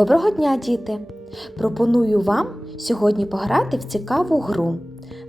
Доброго дня, діти! Пропоную вам сьогодні пограти в цікаву гру.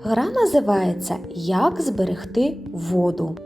Гра називається Як зберегти воду.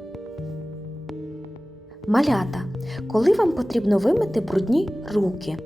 Малята, коли вам потрібно вимити брудні руки?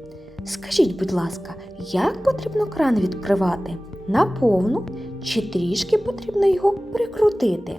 Скажіть, будь ласка, як потрібно кран відкривати? На повну чи трішки потрібно його прикрутити?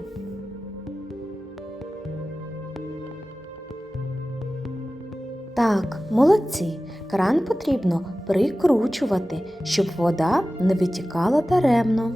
Так, молодці. Кран потрібно прикручувати, щоб вода не витікала даремно.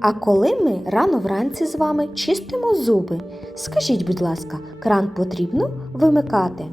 А коли ми рано вранці з вами чистимо зуби, скажіть, будь ласка, кран потрібно вимикати?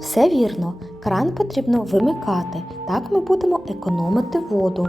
Все вірно, кран потрібно вимикати. Так ми будемо економити воду.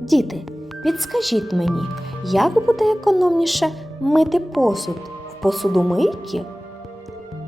Діти, підскажіть мені, як буде економніше мити посуд в посудомийці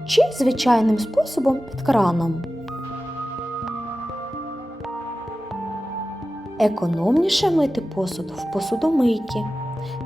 чи звичайним способом під краном? Економніше мити посуд в посудомийці.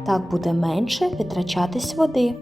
Так буде менше витрачатись води.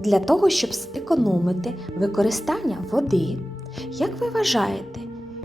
Для того, щоб зекономити використання води, як ви вважаєте,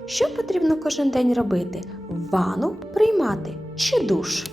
що потрібно кожен день робити? Ванну приймати чи душ?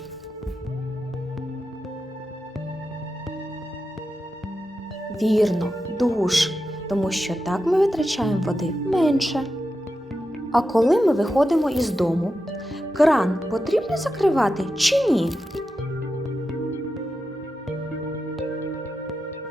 Вірно, душ, тому що так ми витрачаємо води менше. А коли ми виходимо із дому, кран потрібно закривати чи ні?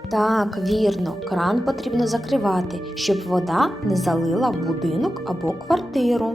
Так, вірно, кран потрібно закривати, щоб вода не залила будинок або квартиру.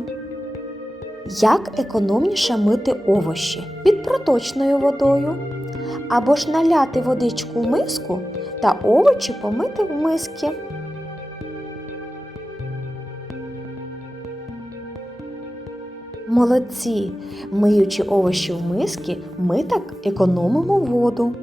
Як економніше мити овочі під проточною водою? Або ж наляти водичку в миску та овочі помити в миски. Молодці! Миючи овочі в миски, ми так економимо воду.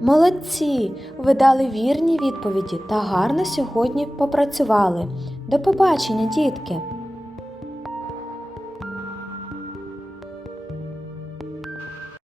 Молодці! Ви дали вірні відповіді та гарно сьогодні попрацювали. До побачення, дітки!